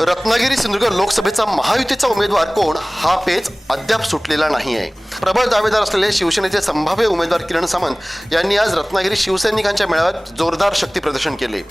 रत्नागिरी सिंधुदुर्ग लोकसभेचा महायुतीचा उमेदवार कोण? हा पेच अद्याप सुटलेला नाही आहे प्रबळ दावेदार असलेले शिवसेनेचे संभाव्य उमेदवार किरण सामंत यांनी आज रत्नागिरी शिवसैनिकांच्या मेळाव्यात जोरदार शक्ती प्रदर्शन केले.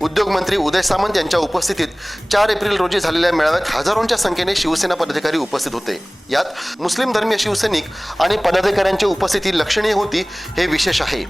उद्योगमंत्री उदय सामंत यांच्या उपस्थितीत चार एप्रिल रोजी झालेल्या मेळाव्यात हजारोंच्या संख्येने शिवसेना पदाधिकारी उपस्थित होते. यात मुस्लिम धर्मीय शिवसैनिक आणि पदाधिकाऱ्यांची उपस्थिती लक्षणीय होती हे विशेष आहे.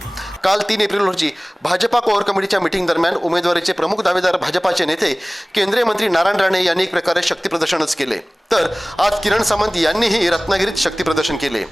काल तीन एप्रिल रोजी भाजपा कोअर कमिटीच्या मिटिंग दरम्यान उमेदवारीचे प्रमुख दावेदार भाजपाचे नेते केंद्रीय मंत्री नारायण राणे यांनी एक प्रकारे शक्तीप्रदर्शनच केले. तर आज किरण सामंत यांनीही रत्नागिरीत शक्ती प्रदर्शन केले.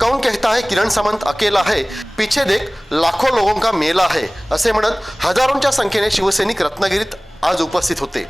कौन कहता है किरण सामंत अकेला है पीछे देख लाखो लोगों का मेला है असे म्हणत हजारोंच्या संख्येने शिवसैनिक रत्नागिरीत आज उपस्थित होते.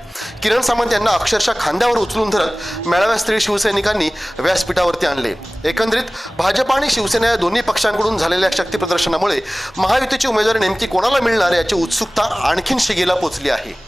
किरण सामंत यांना अक्षरशः खांद्यावर उचलून धरत मेळाव्या स्त्री शिवसैनिकांनी व्यासपीठावरती आणले. एकंदरीत भाजप आणि शिवसेना या दोन्ही पक्षांकडून झालेल्या शक्ती प्रदर्शनामुळे महायुतीची उमेदवारी नेमकी कोणाला मिळणार याची उत्सुकता आणखीन शिगेला पोचली आहे.